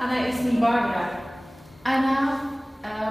أنا اسمي باربرا أنا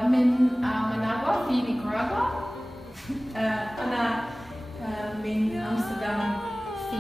من مناغوا في نيكاراغوا أنا من أمستردام في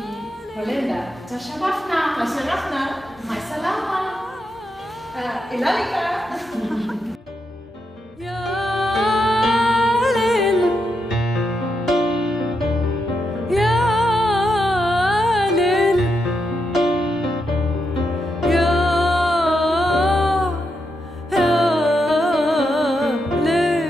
هولندا تشرفنا تشرفنا مع السلامة إلى اللقاء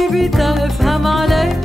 حبيبي تا افهم عليك.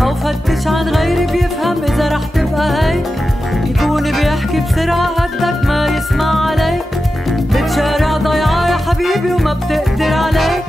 أو فتش عن غيري بيفهم إذا رح تبقى هيك. يكون بيحكي بسرعة قدك ما يسمع عليك. بتشارع ضيعة يا حبيبي وما بتقدر عليك.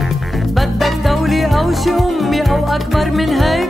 بدك دولة أو شي أمي أو أكبر من هيك.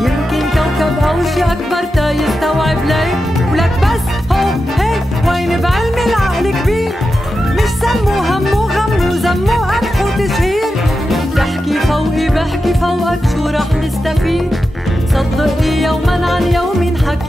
يمكن كوكب أو شي أكبر تا يستوعب ليك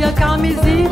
حكيك عم يزيد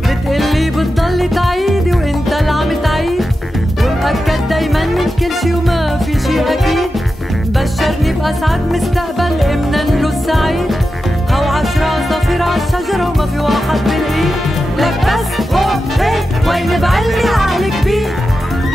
بتقلي بتضلي تعيدي وانت اللي عم تعيد. ومأكد دايما من كل شي وما في شي أكيد. بشرني بأسعد مستقبل امنا له السعيد. هو عشرة صفير عالشجرة وما في واحد بالايد لك بس هو هيك وين بعلمي العقل كبير؟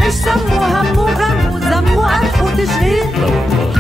مش سمو همو غمو زمو قدح وتشهير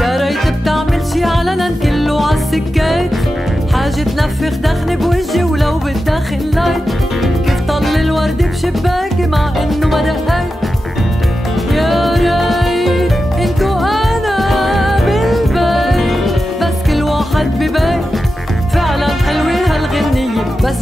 يا ريت بتعمل شي علنا كله عالسكات حاجة تنفخ دخن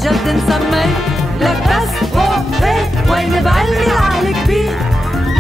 جد نسميت لك بس هو وين بعلمي العقل كبير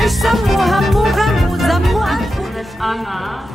مش سمو همو غمو زمو قدح أنا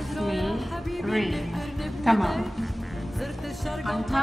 أسمي ريم. تمام. أنت؟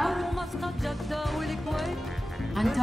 أنت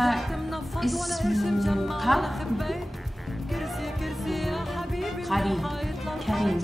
اسمك؟ قريب كريم.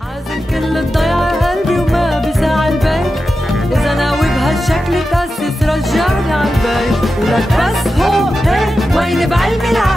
عازم كل ولك بس هو هيك وين بعلمي العقل